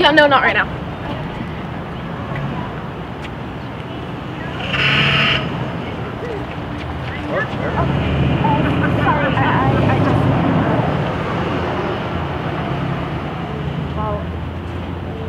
Yeah, no, not right now. Sorry, I, I, I just. Well,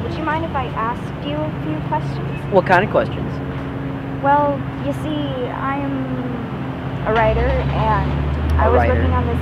would you mind if I asked you a few questions? What kind of questions? Well, you see, I'm a writer, and I A was writer. working on this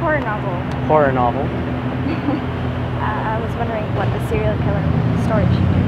horror novel. Horror novel. Uh, I was wondering what the serial killer story should be.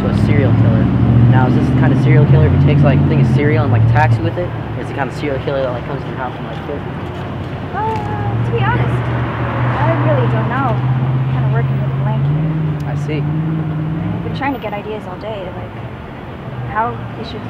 So a serial killer. Now, is this the kind of serial killer who takes like a thing of cereal and like a taxi with it? Or is it the kind of serial killer that like comes to your house and like kills you? Uh, to be honest, I really don't know. I'm kind of working with a blank here. I see. I've been trying to get ideas all day, like how they should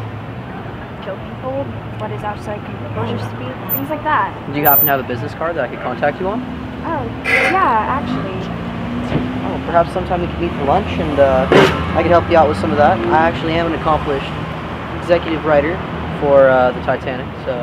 kill people, what his outside composure speed, things like that. Do you happen to have a business card that I could contact you on? Oh, yeah, actually. Oh, perhaps sometime we could meet for lunch and uh, I could help you out with some of that. I actually am an accomplished executive writer for uh, the Titanic, so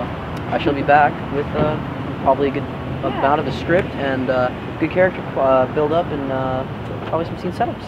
I shall be back with uh, probably a good amount of a script and uh, good character uh, build up and uh, probably some scene setups.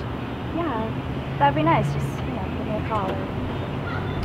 Yeah, that'd be nice. Just, you know, give me a call.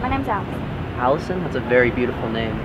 My name's Alex. Allison, that's a very beautiful name.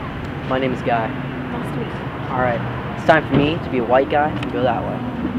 My name is Guy. Nice to meet you. All right, it's time for me to be a white guy and go that way.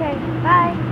Okay, bye.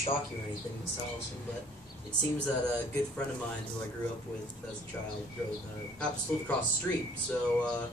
Shock you or anything, Miss Allison, but it seems that a good friend of mine who I grew up with as a child goes, uh, happens to live across the street. So uh,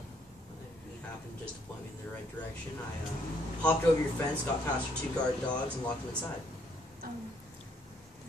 he happened just to point me in the right direction. I uh, hopped over your fence, got past your two guard dogs, and locked them inside. Um,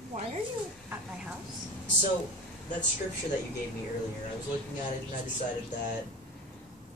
why are you at my house? So that scripture that you gave me earlier, I was looking at it and I decided that,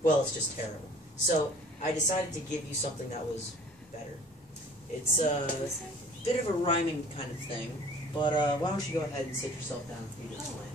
well, it's just terrible. So I decided to give you something that was better. It's uh, bit of a rhyming kind of thing, but uh, why don't you go ahead and sit yourself down with me just playing.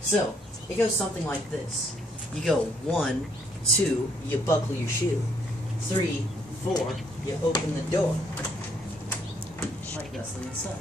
So it goes something like this: you go one, two, you buckle your shoe. three, four, you open the door. Like thusly and such.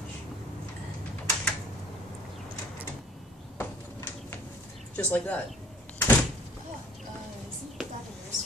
Just like that.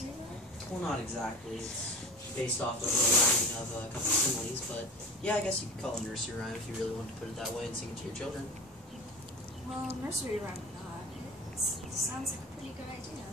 Uh, that a nursery rhyme? Well, not exactly. It's based off of the rhyming of a couple similes, but yeah, I guess you could call it a nursery rhyme if you really want to put it that way and sing it to your children. Well, nursery rhyme or not, it sounds like a pretty good idea.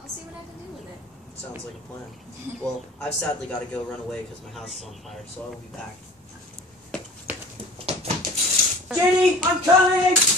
I'll see what I can do with it. Sounds like a plan. well, I've sadly got to go run away because my house is on fire, so I will be back. Jenny, I'm coming!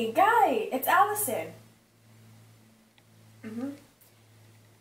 Hey, Guy, it's Allison. Mhm.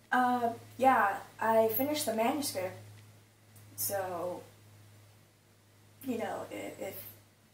Uh, yeah, I finished the manuscript. So, you know, if, if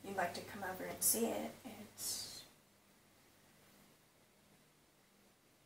you'd like to come over and see it, it's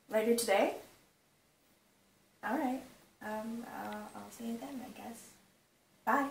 later today. All right. Um, I'll, I'll see you then, I guess. Bye.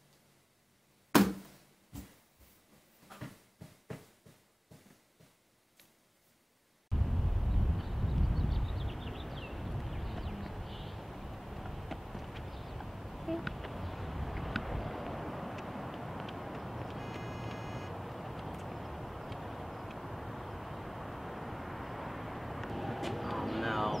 Oh no.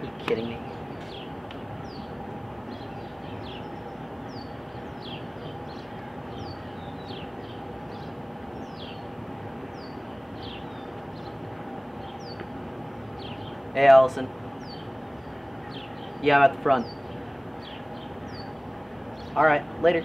Are you kidding me? Hey, Allison. Yeah, I'm at the front. All right, later.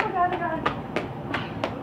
Oh god, oh god.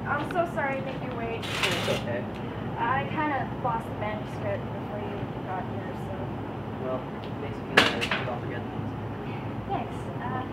I'm so sorry to make you wait. It's okay. I kind of lost the manuscript before you got here, so Well, basically, I don't forget things. thanks. Uh,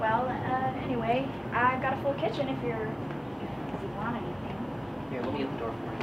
well, uh, anyway, I've got a full kitchen if you're if you want anything. Here, let me get the door for you.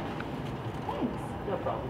Thanks. No problem.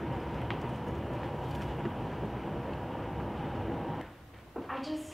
I just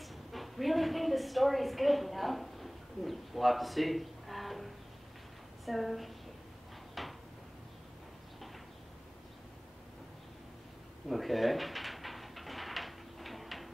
really think the story's good, you know. We'll have to see. Um, so Okay.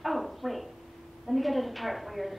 Oh, wait. Let me get to the part where your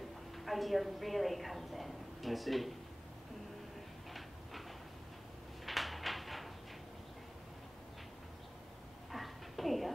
idea really. I see. Ah, here you go.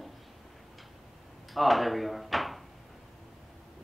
Ah, there we are.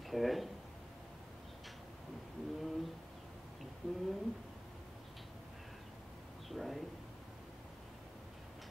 Okay. hmm hmm That's right.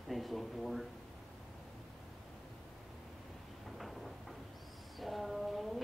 Nice little board. So,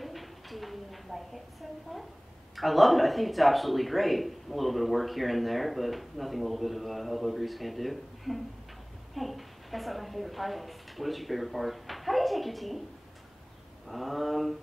do you like it so far? I love it. I think it's absolutely great. A little bit of work here and there, but nothing a little bit of uh, elbow grease can't do. hey, guess what my favorite part is? What is your favorite part? How do you take your tea? Um,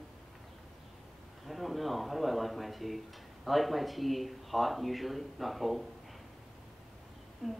I don't know. How do I like my tea? I like my tea hot usually, not cold. Mm.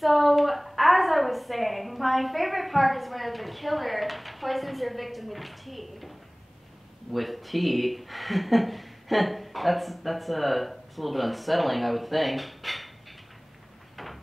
So, as I was saying, my favorite part is where the killer poisons her victim with tea. With tea, that's that's a, it's a little bit unsettling, I would think.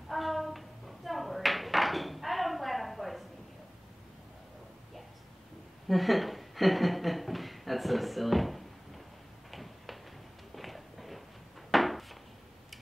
Um, don't worry. I don't plan on poisoning you. Yet. that's so silly.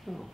Oh.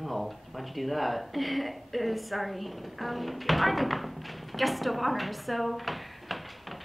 No, why'd you do that? uh, sorry. Um, you are the guest of honor, so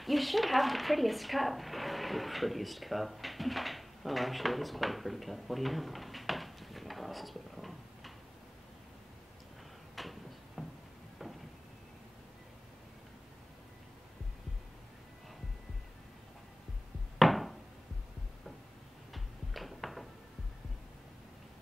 you should have the prettiest cup. The prettiest cup. Oh, actually, it is quite a pretty cup. What do you know? My glasses back on. Goodness.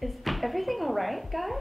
Is everything all right, guy?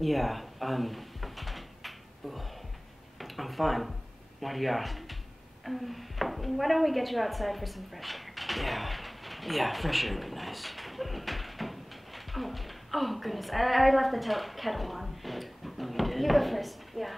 Yeah, um. I'm fine. Why do you ask? Um, why don't we get you outside for some fresh air? Yeah. Yeah, fresh air would be nice. Oh, oh goodness, I, I left the kettle on. Oh, you did? You go first. Yeah.